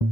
Good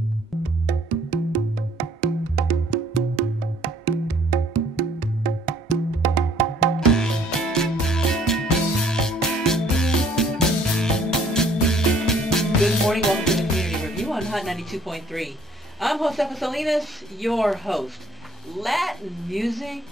morning, welcome to the Community Review on Hot 92.3. I'm Josefa Salinas, your host. Latin music,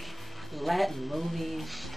Latin movies.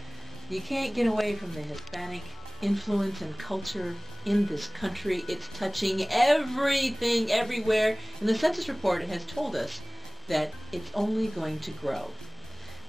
You can't get away from the Hispanic influence and culture in this country. It's touching everything, everywhere. And the census report has told us that it's only going to grow.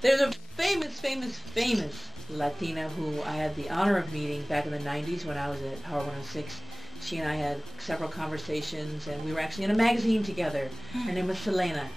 There's a famous, famous, famous Latina who I had the honor of meeting back in the 90s when I was at Power 106 she and I had several conversations, and we were actually in a magazine together. Hmm. Her name was Selena,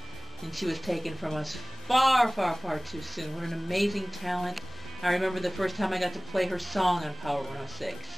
and she was taken from us far, far, far too soon. What an amazing talent. I remember the first time I got to play her song on Power 106,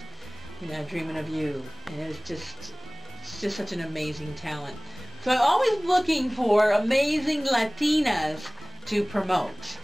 you know, Dreaming of You, and it was just, it's just such an amazing talent. So I'm always looking for amazing Latinas to promote.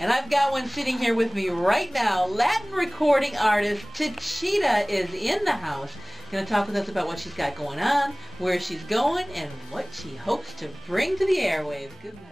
And I've got one sitting here with me right now. Latin recording artist TeCheetah is in the house going to talk with us about what she's got going on, where she's going, and what she hopes to bring to the airwaves. Good morning.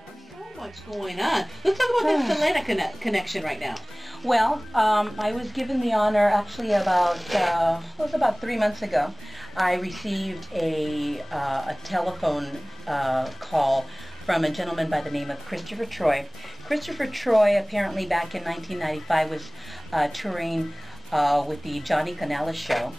Much going on. Let's talk about this Selena conne- connection right now. Well, um, I was given the honor actually about, uh, it was about three months ago. I received a, uh, a telephone uh, call from a gentleman by the name of Christopher Troy. Christopher Troy apparently back in 1995 was uh, touring uh, with the Johnny Canales show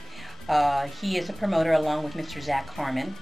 uh, he is a promoter along with Mr. Zach Harmon.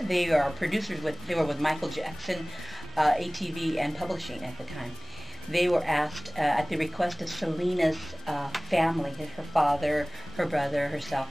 They are producers with, they were with Michael Jackson, uh, ATV, and publishing at the time. They were asked, uh, at the request of Selena's uh, family, her father, her brother, herself,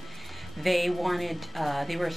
they wanted, uh, they were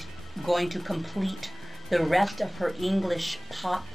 going to complete the rest of her English pop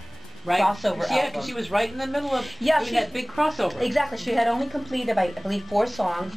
right. crossover yeah, because she was right in the middle of yeah, doing she, that big crossover. Exactly. She had only completed, I believe, four songs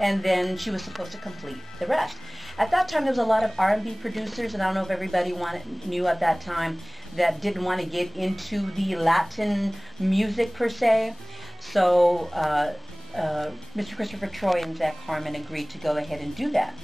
and then she was supposed to complete the rest. At that time, there was a lot of R&B producers, and I don't know if everybody wanted, knew at that time that didn't want to get into the Latin music per se. So uh, uh, Mr. Christopher Troy and Zach Harmon agreed to go ahead and do that.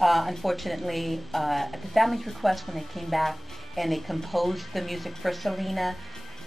Uh, unfortunately, uh, at the family's request, when they came back and they composed the music for Selena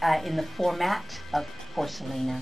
uh, in the format of for Selena,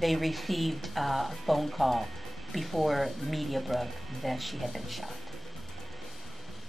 they received uh, a phone call before media broke that she had been shot.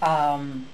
Um,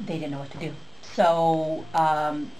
they didn't know what to do. So um,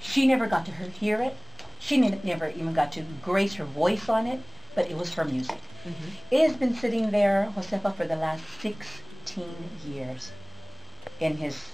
she never got to hear it. She never even got to grace her voice on it, but it was her music. Mm-hmm. It has been sitting there, Josefa, for the last 16 years in his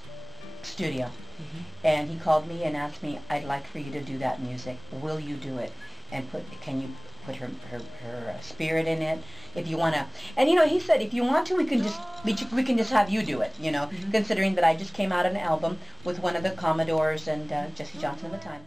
studio. Mm-hmm. And he called me and asked me, I'd like for you to do that music. Will you do it? And put, can you put her her, her uh, spirit in it. If you want to, and you know, he said if you want to, we can just we, we can just have you do it. You know, mm-hmm. considering that I just came out an album with one of the Commodores and uh, Jesse Johnson at the time,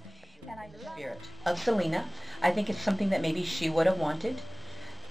and I the spirit of Selena. I think it's something that maybe she would have wanted,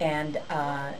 and uh,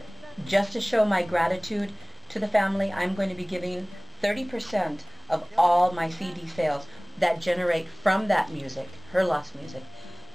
just to show my gratitude to the family, I'm going to be giving 30% of all my CD sales that generate from that music, her lost music,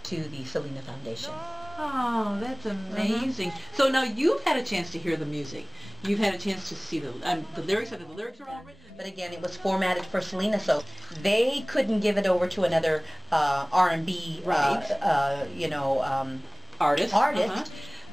to the Selena Foundation. Oh, that's amazing. Mm-hmm. So now you've had a chance to hear the music. You've had a chance to see the um, the lyrics. The lyrics are all written. But again, it was formatted for Selena, so they couldn't give it over to another uh, R&B, uh, right. uh, uh, you know, um, artist. Artist. Uh-huh.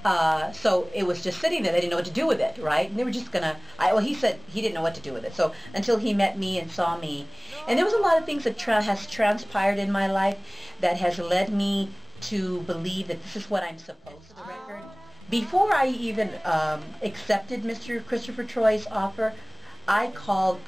Uh, so it was just sitting there. They didn't know what to do with it, right? And they were just gonna. I, well, he said he didn't know what to do with it. So until he met me and saw me, and there was a lot of things that tra- has transpired in my life that has led me to believe that this is what I'm supposed to record. Before I even um, accepted Mr. Christopher Troy's offer, I called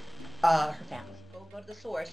uh, her family. Go, go to the source.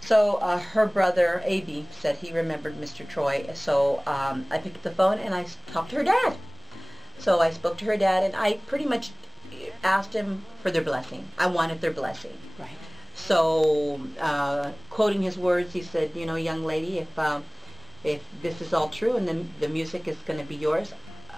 So uh, her brother, A.B., said he remembered Mr. Troy. So um, I picked up the phone and I talked to her dad. So I spoke to her dad and I pretty much asked him for their blessing. I wanted their blessing. Right. So uh, quoting his words, he said, you know, young lady, if um, if this is all true and then the music is going to be yours, uh,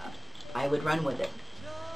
I would run with it.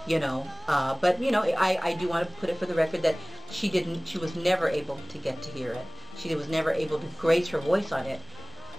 You know, uh, but you know, I, I do want to put it for the record that she didn't, she was never able to get to hear it. She was never able to grace her voice on it,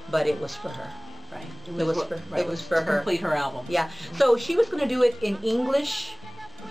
but it was for her. Right. It was, it was for, right. it was for her. complete her album. Yeah. So she was going to do it in English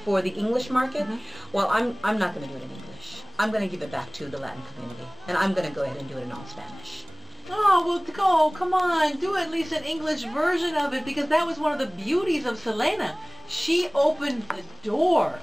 for the English market, Mhm. well, I'm I'm not going to do it in English. I'm going to give it back to the Latin community, and I'm going to go ahead and do it in all Spanish. Oh, well, go, come on, do at least an English version of it because that was one of the beauties of Selena. She opened the door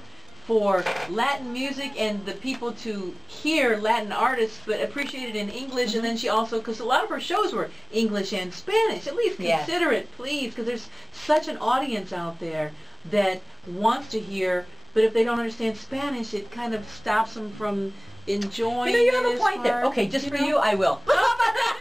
for Latin music and the people to hear Latin artists but appreciate it in English and mm-hmm. then she also, because a lot of her shows were English and Spanish, at least Yes. consider it, please, because there's such an audience out there that wants to hear, but if they don't understand Spanish, it kind of stops them from enjoying You know, you have a point there. Okay, just for know? you, I will.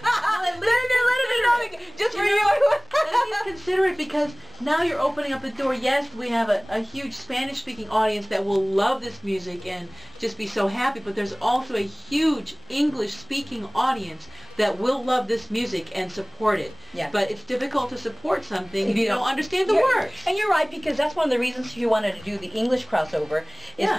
at least Just for You know. Consider it because now you're opening up the door. Yes, we have a, a huge Spanish-speaking audience that will love this music and just be so happy, but there's also a huge English-speaking audience that will love this music and support it. Yeah. But it's difficult to support something If you don't don't- understand the words. And you're right because that's one of the reasons she wanted to do the English crossover is Yeah.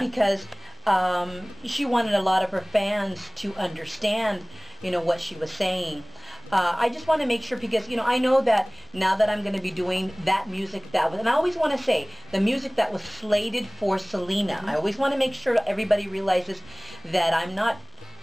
because um, she wanted a lot of her fans to understand, you know, what she was saying. Uh, I just want to make sure because you know I know that now that I'm going to be doing that music that was, and I always want to say the music that was slated for Selena. I always want to make sure everybody realizes that I'm not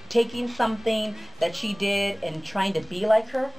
taking something that she did and trying to be like her.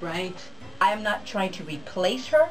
Right. I am not trying to replace her.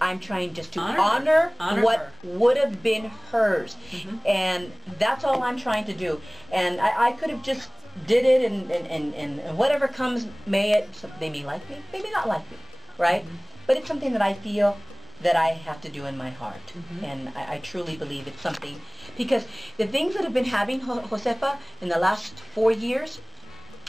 I'm trying just to Honor honor, Honor what her. would have been hers. Mhm. And that's all I'm trying to do. And I, I could have just did it and, and, and, and, whatever comes, may it, they may like me, maybe not like me, right? Mhm. But it's something that I feel that I have to do in my heart. Mhm. And I, I truly believe it's something, because the things that have been happening, Jo- Josefa, in the last four years,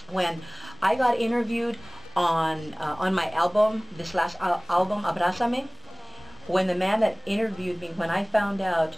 when I got interviewed on uh, on my album, this last al- album, Abrázame, when the man that interviewed me, when I found out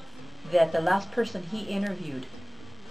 that the last person he interviewed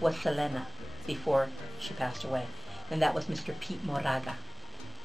was Selena before she passed away, and that was Mr. Pete Moraga,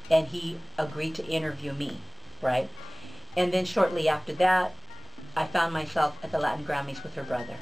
and he agreed to interview me, right? And then shortly after that, I found myself at the Latin Grammys with her brother,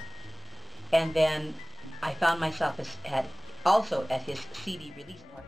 and then I found myself as, at also at his CD release party.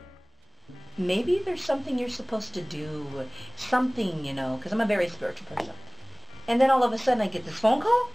Maybe there's something you're supposed to do, something, you know, because I'm a very spiritual person. And then all of a sudden I get this phone call,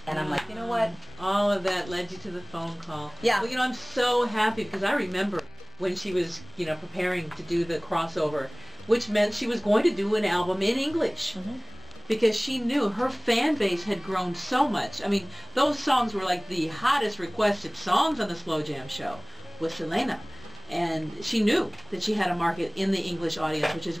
and I'm like, you know what? All of that led you to the phone call. Yeah. Well, you know, I'm so happy because I remember when she was, you know, preparing to do the crossover, which meant she was going to do an album in English Mhm. because she knew her fan base had grown so much. I mean, those songs were like the hottest requested songs on the Slow Jam show with Selena. And she knew that she had a market in the English audience, which is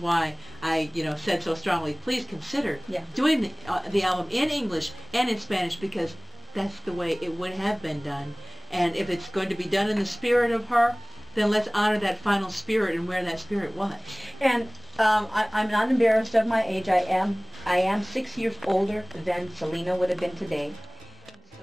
why I, you know, said so strongly, please consider Yeah. doing the, uh, the album in English and in Spanish because that's the way it would have been done. And if it's going to be done in the spirit of her, then let's honor that final spirit and where that spirit was. And um, I, I'm not embarrassed of my age. I am I am six years older than Selena would have been today.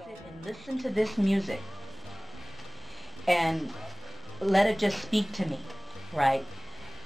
Sit and listen to this music and let it just speak to me, right?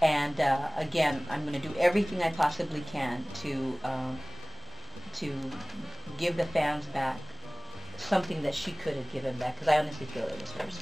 And uh, again, I'm going to do everything I possibly can to um, to give the fans back something that she could have given back because I honestly feel it was hers.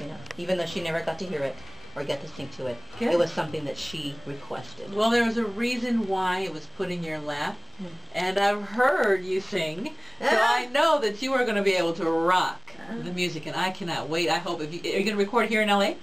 You know, even though she never got to hear it or get to sing to it, Good. it was something that she requested. Well, there was a reason why it was put in your lap, Hmm. and I've heard you sing, so Ah. I know that you are going to be able to rock Ah. the music, and I cannot wait. I hope if you are you going to record here in LA.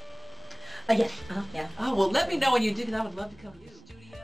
Uh, yes, uh, yeah. Oh well, let me know when you do, because I would love to come to studio.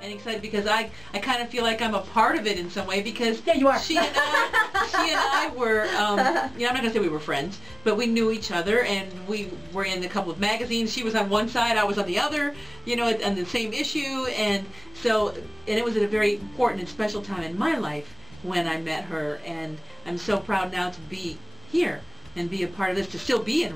And excited because I I kind of feel like I'm a part of it in some way because Yeah, you are. she and I she and I were um, you know I'm not gonna say we were friends, but we knew each other and we were in a couple of magazines. She was on one side, I was on the other, you know, on the same issue, and so and it was at a very important and special time in my life when I met her, and I'm so proud now to be here and be a part of this, to still be in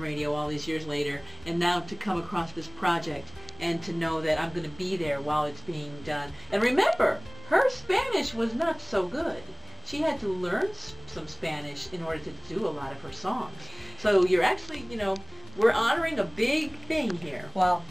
radio all these years later, and now to come across this project and to know that I'm going to be there while it's being done. And remember, her Spanish was not so good. She had to learn some Spanish in order to do a lot of her songs. So you're actually, you know, we're honoring a big thing here. Well,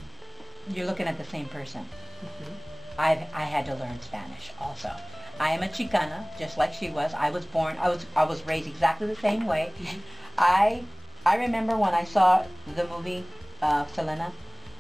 you're looking at the same person. Mm-hmm. I've, I had to learn Spanish also. I am a Chicana, just like she was. I was born, I was, I was raised exactly the same way. Mhm. I, I remember when I saw the movie uh, Selena,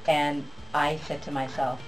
and I said to myself,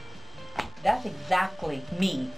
that's exactly me.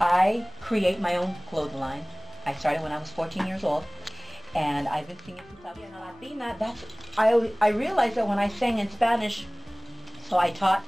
I create my own clothing line. I started when I was 14 years old, and I've been singing since I was a Latina. That's I I realized that when I sang in Spanish, so I taught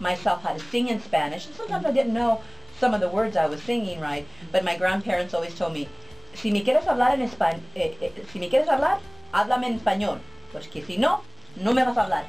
myself how to sing in Spanish. And sometimes I didn't know some of the words I was singing right, but my grandparents always told me, si me quieres hablar en español, eh, eh, si me quieres hablar, háblame en español, porque si no, no me vas a hablar.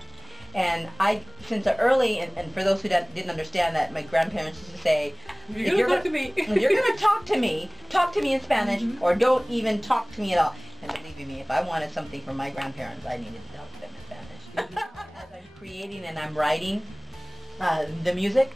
And I, since early, and, and for those who didn't understand that, my grandparents used to say, you're, you're going to talk to me. you're going to talk to me, talk to me in Spanish, mm -hmm. or don't even talk to me at all. And believe me, if I wanted something from my grandparents, I needed to talk to them in Spanish. As I'm creating and I'm writing uh, the music,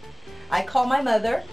I call my mother,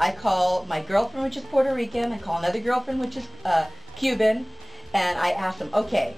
I call my girlfriend, which is Puerto Rican, I call another girlfriend, which is uh, Cuban, and I ask them, okay,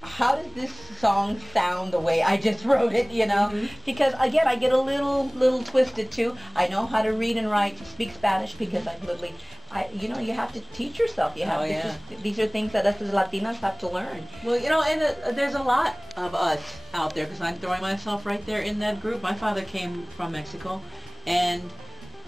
how does this song sound the way I just wrote it, you know? Mm -hmm. Because again, I get a little little twisted too. I know how to read and write, speak Spanish because I literally, I you know, you have to teach yourself. You have oh, yeah. Is, these are things that us as Latinas have to learn. Well, you know, and uh, there's a lot of us out there because I'm throwing myself right there in that group. My father came from Mexico, and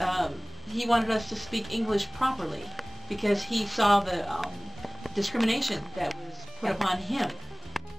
um, he wanted us to speak English properly because he saw the um, discrimination that was put upon him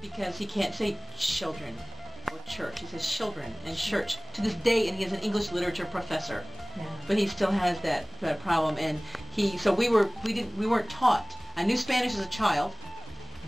because he can't say children or church. He says children and church to this day, and he is an English literature professor. Yeah. But he still has that, that problem, and he. So we were we didn't we weren't taught. I knew Spanish as a child,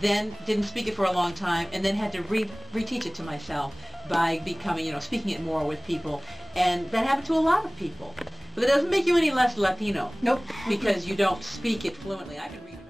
then didn't speak it for a long time, and then had to re reteach it to myself by becoming you know speaking it more with people, and that happened to a lot of people. But it doesn't make you any less Latino. Nope. Because you don't speak it fluently. I can read it.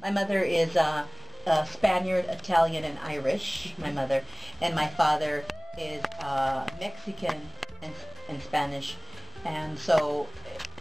My mother is. Uh, uh, Spaniard, Italian, and Irish, my mother, and my father is uh, Mexican and, and Spanish. And so,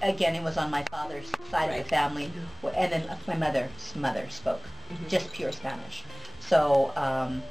again, it was on my father's side right. of the family. And then my mother's mother spoke mm-hmm. just pure Spanish. So, um,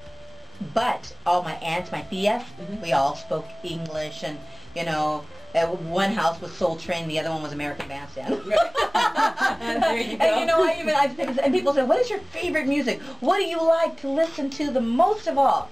but all my aunts, my tias, mm-hmm. we all spoke English and, you know, one house was Soul Train, the other one was American Bandstand. there you go. And you know, I even I and people say, "What is your favorite music? What do you like to listen to the most of all?"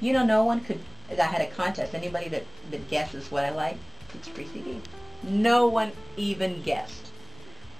You know, no one could. I had a contest. Anybody that that guesses what I like, it's free CD. No one even guessed.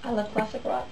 I love classic rock.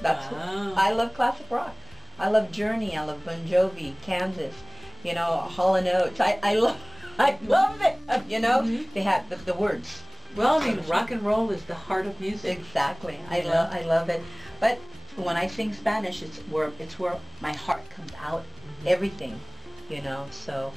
That's wow. I love classic rock. I love Journey. I love Bon Jovi, Kansas. You know, Hall and Oates. I I love. I love it. You know, mm -hmm. they have the, the words. Well, I mean, rock and roll is the heart of music. Exactly. I love I love it. But when I sing Spanish, it's where it's where my heart comes out. Mm -hmm. Everything, you know. So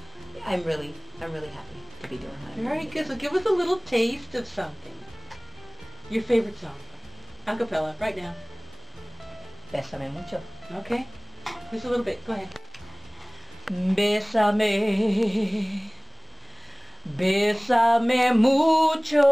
I'm really I'm really happy to be doing that. Very good. So give us a little taste of something. Your favorite song, a cappella, right now. Bésame mucho. Okay. Just a little bit. Go ahead. Bésame Bésame mucho,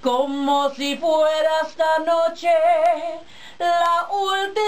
como si fuera esta noche la última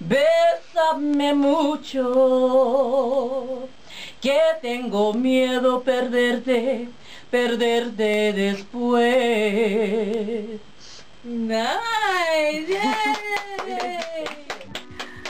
Bésame, mucho, que tengo miedo perderte, perderte después. Nice!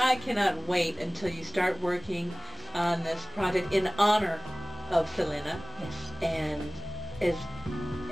I cannot wait until you start working on this project in honor of Selena. Yes. And as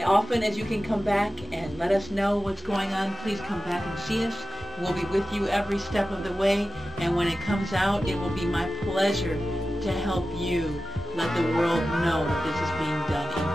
often as you can come back and let us know what's going on, please come back and see us. We'll be with you every step of the way. And when it comes out, it will be my pleasure to help you let the world know that this is being done